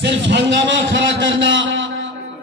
صرف ہنگامہ کھڑا کرنا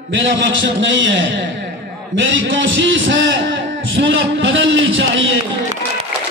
میرا مقصد نہیں ہے۔ میری کوشش ہے صورت بدلنی چاہیے۔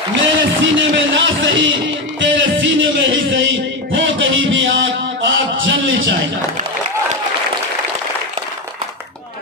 میرے سینے میں نہ صحیح، تیرے سینے میں ہی صحیح ہو کہیں بھی آگ آگ جلنی چاہیے۔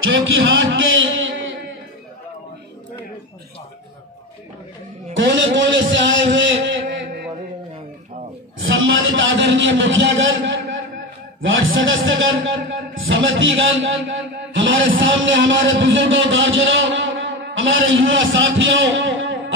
چوکی ہاٹ کے کونے کونے سے آئے ہوئے سمانت آدرنی مکھیا گن وارڈ سدسیہ گن سمتی گن ہمارے سامنے ہمارے بزرگوں، گارجنوں، ہمارے یوا ساتھیوں،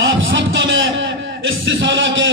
آپ سب کا میں اس سسونا کے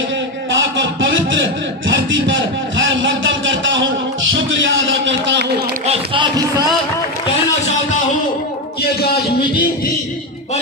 پاک اور پوتر دھرتی پر خیر مقدم کرتا ہوں، شکریہ ادا کرتا ہوں۔ اور ساتھ ہی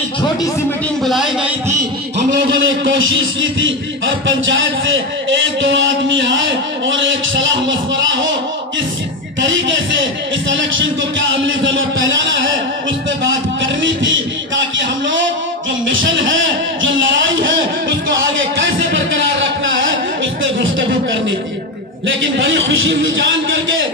تھی اور ایک چھوٹی سی میٹنگ بلائی گئی تھی۔ ہم لوگوں نے کوشش کی تھی اور پنچایت سے ایک دو آدمی آئے اور ایک صلاح مشورہ ہو۔ کس طریقے سے اس الیکشن کو کیا عملی زمر پہنانا ہے، اس پہ بات کرنی تھی تاکہ ہم لوگ جو مشن ہے، جو لڑائی ہے، اس کو آگے کیسے برقرار رکھنا ہے، اس پہ گفتگو کرنی تھی۔ لیکن بڑی خوشی ہوئی جان کر کے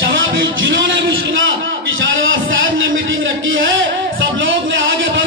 جہاں بھی جنہوں نے بھی سنا کہ شاہنواز صاحب نے میٹنگ رکھی ہے، سب لوگ نے آگے بڑھ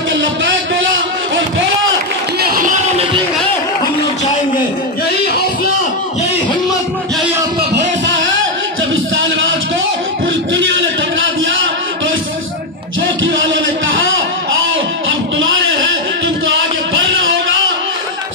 چوکی والوں نے کہا، آؤ، ہم تمہارے ہیں، تم کو آگے بڑھنا ہوگا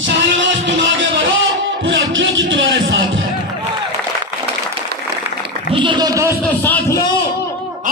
شاہنواز تم آگے بڑھو، پورا چوکی تمہارے ساتھ ہے۔ بزرگوں، دوستوں، ساتھیوں،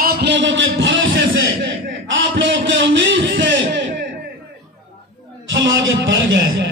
آپ لوگوں کے بھروسے سے، آپ لوگوں کے امید سے ہم آگے بڑھ گئے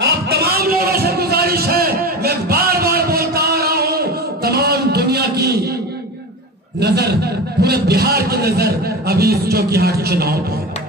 آپ تمام لوگوں سے گزارش ہے، میں بار بار بولتا آ رہا ہوں، تمام دنیا کی نظر، پورے بہار کی نظر ابھی اس چوکی ہاٹ چناؤ پر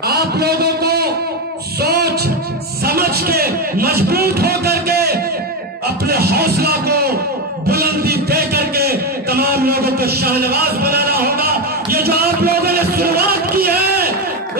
آپ لوگوں کو سوچ، سمجھ کے مضبوط ہو کر کے اپنے حوصلہ کو بلندی دے کر کے تمام لوگوں کو شاہنواز بنانا ہوگا۔ یہ جو آپ لوگوں نے شروعات کی ہے،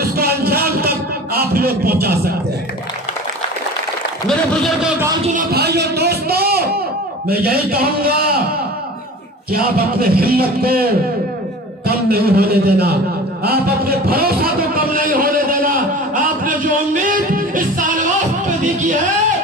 اس کو انجام تک آپ لوگ پہنچا سکتے ہیں۔ میرے بزرگوں گارجنوں بھائیوں، دوستوں میں یہی کہوں گا کہ آپ اپنے ہمت کو کم نہیں ہونے دینا۔ آپ اپنے بھروسہ کو کم نہیں ہونے دینا۔ آپ نے جو امید اس سال وقت پہ دی کی ہے،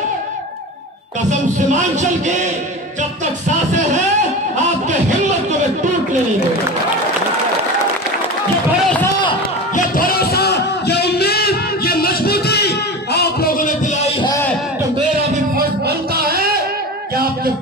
قسم سیمانچل کی۔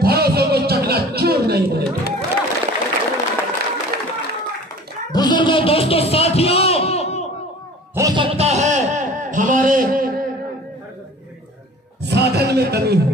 کہ آپ کو چکنا چور نہیں دے بزرگوں دوستوں ساتھیوں، ہو سکتا ہے ہمارے سادھن میں کمی ہو۔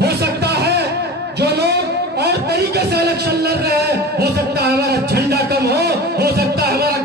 ہو سکتا ہے جو لوگ اور طریقے سے الیکشن لڑ رہے ہیں، ہو سکتا ہے ہمارا جھنڈا کم ہو ہو سکتا ہے ہمارا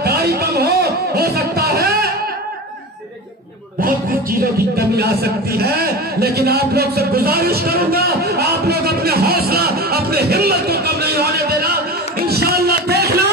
بہت سی چیزوں کی کمی آ سکتی ہے لیکن آپ لوگ سے گزارش کروں گا آپ لوگ اپنے حوصلہ اپنے ہمت کو کم نہیں ہونے دینا۔ انشاءاللہ دیکھنا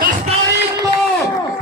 دس تاریخ کو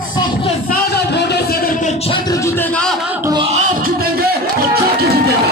سب سے زیادہ ووٹوں سے اگر کوئی چھیتر جیتے گا تو وہ آپ جیتیں گے اور چوکی جیتے گا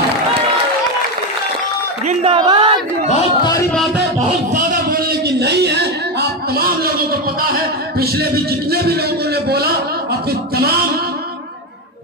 زندہ باد! بہت ساری باتیں بہت زیادہ بولنے کی نہیں ہے آپ تمام لوگوں کو پتا ہے پچھلے بھی جتنے بھی لوگوں نے بولا اپنی تمام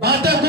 باتوں کو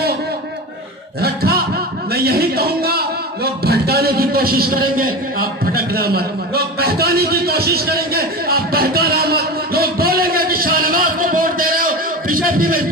رکھا۔ میں یہی کہوں گا، لوگ بھٹکانے کی کوشش کریں گے، آپ بھٹکنا مت۔ لوگ بہکانے کی کوشش کریں گے، آپ بہکانا مت۔ لوگ بولیں گے کہ شاہنواز کو ووٹ دے رہے ہو۔ بی جے پی میں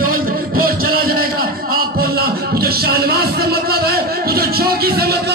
ووٹ چلا جائے گا۔ آپ بولنا، مجھے شاہنواز سے مطلب ہے، مجھے چوکی سے مطلب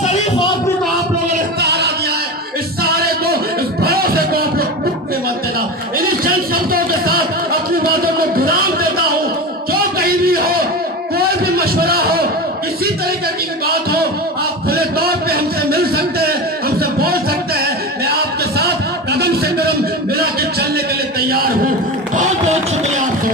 ایک شریف آدمی کو آپ لوگوں نے سہارا دیا ہے۔ اس سہارے کو، اس بھروسے کو آپ لوگ مکت مت دینا۔ انہی چند شبدوں کے ساتھ اپنی باتوں کو بھرام دیتا ہوں۔ جو کہیں بھی ہو، کوئی بھی مشورہ ہو اسی طریقے کی بات ہو، آپ کھلے طور پہ ہم سے مل سکتے ہیں، ہم سے بول سکتے ہیں۔ میں آپ کے ساتھ قدم سے قدم ملا کے چلنے کے لیے تیار ہوں۔ بہت بہت شکریہ آپ کو۔